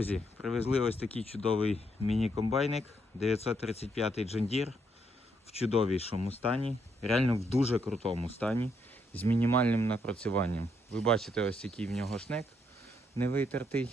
Друзі, привезли ось такий чудовий міні-комбайник 935 John Deere в чудовішому стані, реально в дуже крутому стані, з мінімальним напрацюванням. Ви бачите, ось який в нього шнек не витертий.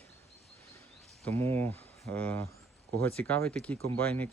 Тому, е, кого цікавий такий комбайник,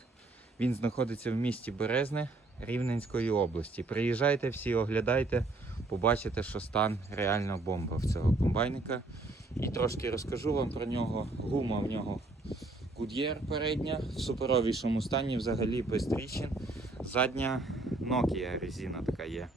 він знаходиться в місті Березне Рівненської області. Приїжджайте всі, оглядайте, побачите, що стан реально бомба в цього комбайника. І трошки розкажу вам про нього. Гума в нього Goodyear передня, в суперовішому стані, взагалі без тріщин. Задня Nokia резина така є.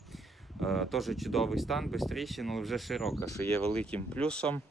Е, чудовий стан, без тріщин, але вже широка, що є великим плюсом.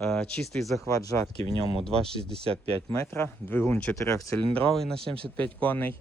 Е, Чистий захват жатки в ньому 2,65 метра, двигун 4-циліндровий на 75 коней,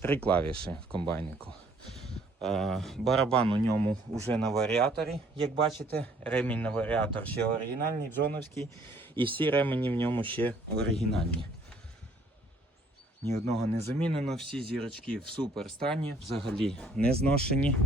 три клавіші в комбайнику. Е, Барабан у ньому вже на варіаторі, як бачите. Ремінь на варіатор ще оригінальний, джоновський. І всі ремені в ньому ще оригінальні. Ні одного не замінено, всі зірочки в супер стані, взагалі не зношені.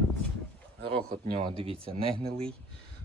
Рохот в нього, дивіться, не гнилий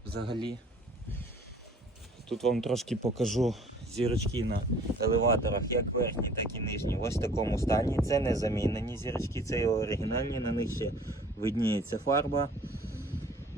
взагалі. Тут вам трошки покажу зірочки на елеваторах, як верхні, так і нижні. Ось в такому стані. Це не замінені зірочки, це його оригінальні, на них ще видніється фарба.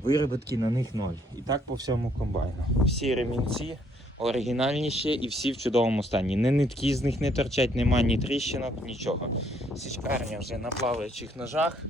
Виробітки на них ноль. І так по всьому комбайну. Всі ремінці оригінальні ще і всі в чудовому стані. Ні нитки з них не торчать, нема ні тріщинок, нічого. Січкарня вже на плаваючих ножах.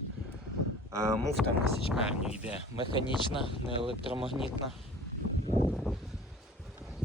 Муфта на січкарню йде механічна, не електромагнітна.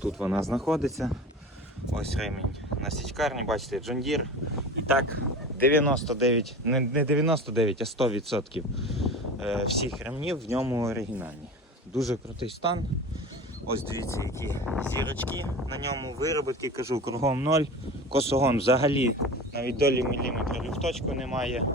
Тут вона знаходиться. Ось ремінь на січкарні, бачите, Deere. І так 99, не не 99, а 100% е, всіх ремнів в ньому оригінальні. Дуже крутий стан. Ось дивіться, які зірочки на ньому, виробітки, кажу, кругом ноль. Косогон взагалі навіть долі міліметра люфточку немає.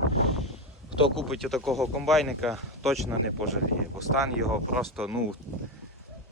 Хто купить такого комбайника, точно не пожаліє, бо стан його просто, ну,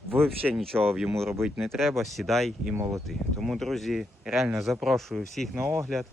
взагалі нічого йому робити не треба, сідай і молоти. Тому, друзі, реально запрошую всіх на огляд.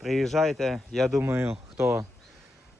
Приїжджайте, я думаю, хто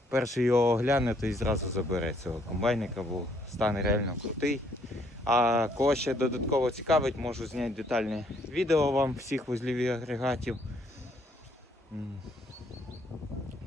перший його огляне, той зразу забере цього комбайника, бо стан реально крутий. А кого ще додатково цікавить, можу зняти детальне відео вам всіх вузлів і агрегатів.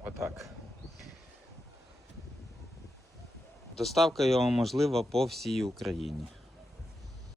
Отак. Доставка його можлива по всій Україні.